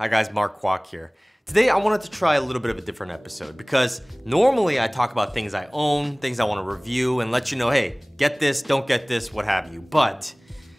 Hi guys, Mark Kwak here. Today I wanted to try a little bit of a different episode because normally I talk about things I own, things I want to review and let you know, hey, get this, don't get this, what have you. But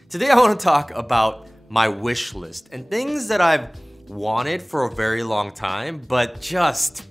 today I want to talk about my wish list and things that I've wanted for a very long time, but just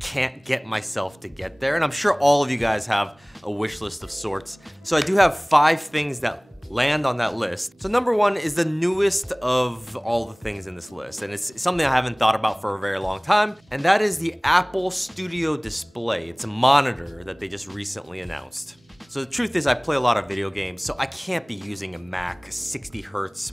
can't get myself to get there. And I'm sure all of you guys have a wish list of sorts. So I do have five things that land on that list. So number one is the newest of all the things in this list, and it's something I haven't thought about for a very long time, and that is the Apple Studio Display. It's a monitor that they just recently announced. So the truth is I play a lot of video games, so I can't be using a Mac 60 hertz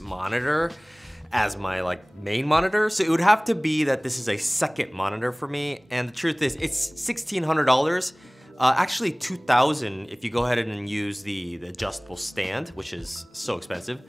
monitor as my like main monitor. So it would have to be that this is a second monitor for me. And the truth is it's $1,600 uh, actually 2000 if you go ahead and use the, the adjustable stand, which is so expensive.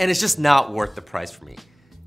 And it's just not worth the price for me.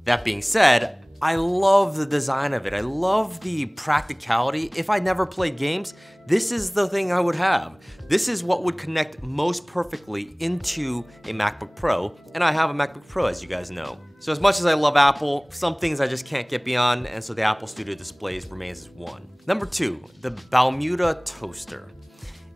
That being said, I love the design of it. I love the practicality. If I never played games, this is the thing I would have. This is what would connect most perfectly into a MacBook Pro, and I have a MacBook Pro as you guys know. So as much as I love Apple, some things I just can't get beyond, and so the Apple Studio Displays remains as one. Number two, the Balmuda Toaster.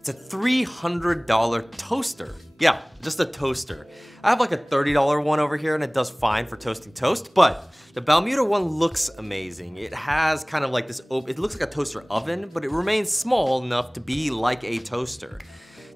It's a $300 toaster. Yeah, just a toaster. I have like a $30 one over here and it does fine for toasting toast, but the Balmuda one looks amazing. It has kind of like this, it looks like a toaster oven, but it remains small enough to be like a toaster.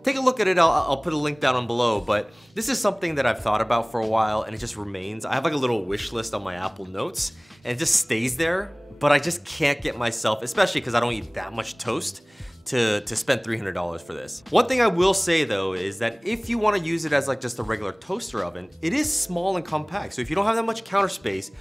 Take a look at it, I'll, I'll put a link down below, but this is something that I've thought about for a while and it just remains. I have like a little wish list on my Apple Notes and it just stays there, but I just can't get myself, especially because I don't eat that much toast, to, to spend $300 for this. One thing I will say though is that if you wanna use it as like just a regular toaster oven, it is small and compact. So if you don't have that much counter space,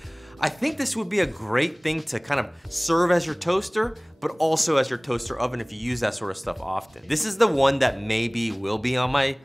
I think this would be a great thing to kind of serve as your toaster, but also as your toaster oven if you use that sort of stuff often. This is the one that maybe will be on my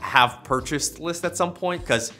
have purchased list at some point because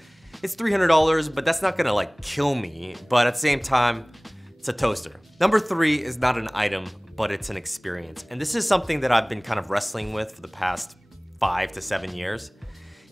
it's $300, but that's not gonna like kill me. But at the same time, it's a toaster. Number three is not an item, but it's an experience. And this is something that I've been kind of wrestling with for the past five to seven years.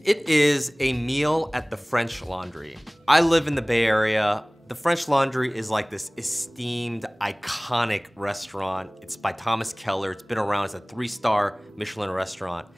It is a meal at the French Laundry. I live in the Bay Area. The French Laundry is like this esteemed, iconic restaurant. It's by Thomas Keller. It's been around as a three-star Michelin restaurant.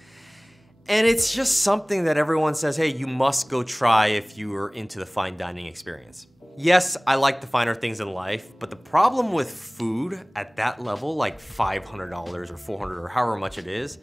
And it's just something that everyone says, hey, you must go try if you are into the fine dining experience. Yes, I like the finer things in life, but the problem with food at that level, like $500 or 400 or however much it is,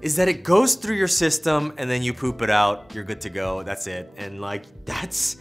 is that it goes through your system and then you poop it out, you're good to go, that's it. And like, that's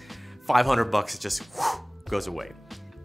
500 bucks, it just whew, goes away.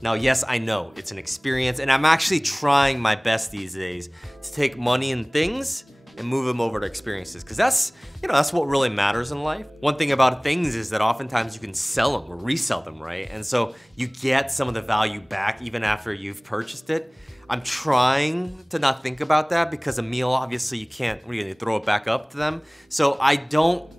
Now, yes, I know it's an experience and I'm actually trying my best these days to take money and things and move them over to experiences because that's you know that's what really matters in life. One thing about things is that oftentimes you can sell them or resell them right? And so you get some of the value back even after you've purchased it. I'm trying to not think about that because a meal obviously you can't really throw it back up to them. So I don't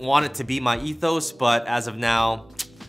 want it to be my ethos but as of now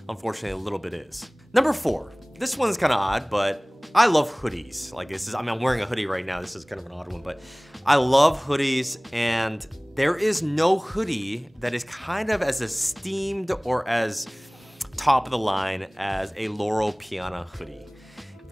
unfortunately a little bit is. Number four this one's kind of odd but I love hoodies. Like this is, I mean, I'm wearing a hoodie right now. This is kind of an odd one, but I love hoodies and there is no hoodie that is kind of as esteemed or as top of the line as a Loro Piana hoodie.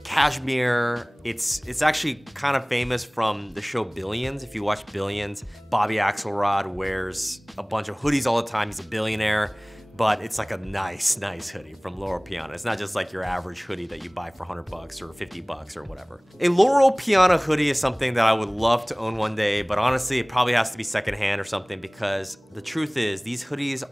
Cashmere, it's it's actually kind of famous from the show Billions. If you watch Billions, Bobby Axelrod wears a bunch of hoodies all the time. He's a billionaire but it's like a nice, nice hoodie from Loro Piana. It's not just like your average hoodie that you buy for 100 bucks or 50 bucks or whatever. A Loro Piana hoodie is something that I would love to own one day, but honestly, it probably has to be secondhand or something because the truth is these hoodies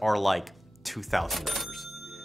are like $2,000.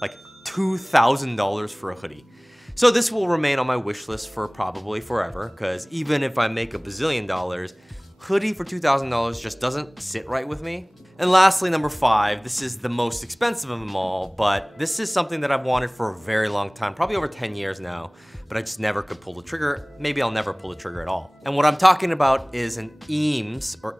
Like $2,000 for a hoodie. So this will remain on my wish list for probably forever because even if I make a bazillion dollars, hoodie for $2,000 just doesn't sit right with me. And lastly, number five, this is the most expensive of them all, but this is something that I've wanted for a very long time, probably over 10 years now, but I just never could pull the trigger. Maybe I'll never pull the trigger at all. And what I'm talking about is an Eames, or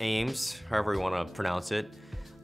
Ames, however you wanna pronounce it,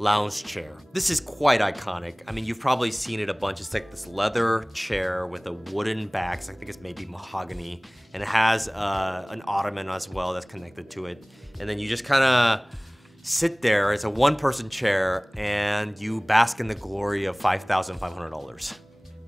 lounge chair. This is quite iconic. I mean, you've probably seen it a bunch. It's like this leather chair with a wooden back. So I think it's maybe mahogany. And it has uh, an ottoman as well that's connected to it. And then you just kind of sit there. It's a one person chair and you bask in the glory of $5,500.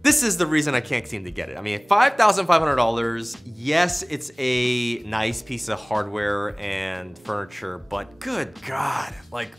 This is the reason I can't seem to get it. I mean, $5,500, yes, it's a nice piece of hardware and furniture, but good God, like,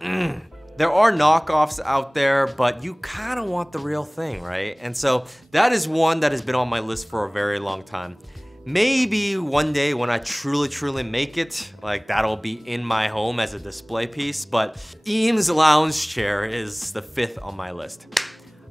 mm. There are knockoffs out there, but you kind of want the real thing, right? And so that is one that has been on my list for a very long time. Maybe one day when I truly, truly make it, like that'll be in my home as a display piece, but Eames lounge chair is the fifth on my list.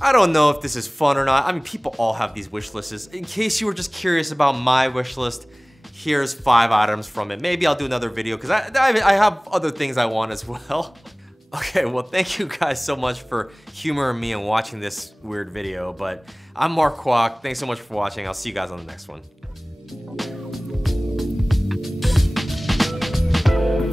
I don't know if this is fun or not. I mean, people all have these wish lists. In case you were just curious about my wish list, here's five items from it. Maybe I'll do another video because I, I, I have other things I want as well. Okay, well thank you guys so much for humoring me and watching this weird video, but I'm Mark Kwak. Thanks so much for watching. I'll see you guys on the next one.